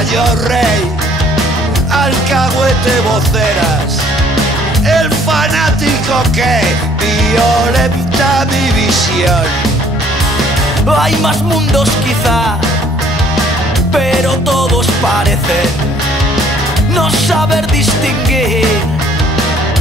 caballo rey, alcahuete voceras, el fanático que violenta mi visión. Hay más mundos quizá, pero todos parecen no saber distinguir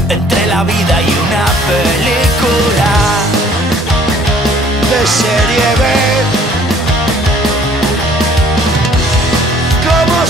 entre la vida y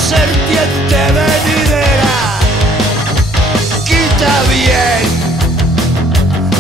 serpiente venidera, quita bien,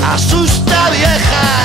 asusta viejas,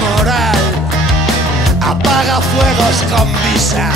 moral apaga fuegos con visa.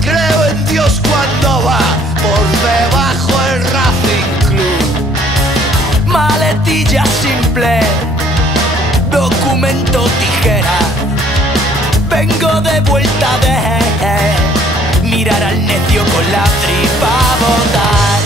Creo en Dios cuando va por debajo el Racing Club. maletilla simple, documento tijera. Vengo de vuelta de mirar al necio con la tripa a botar.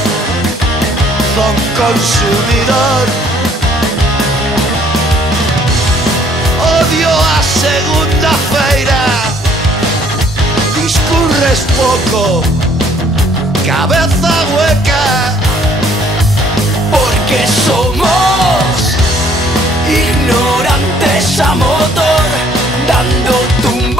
Don consumidor. Cabeza hueca.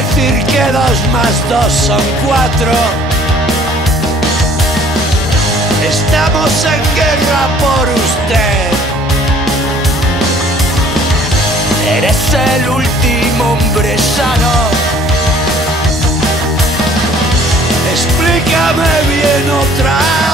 Decir que dos más dos son cuatro. Estamos en guerra por usted. Eres el último hombre sano. Explícame bien otra vez.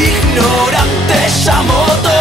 ignorante esa moto.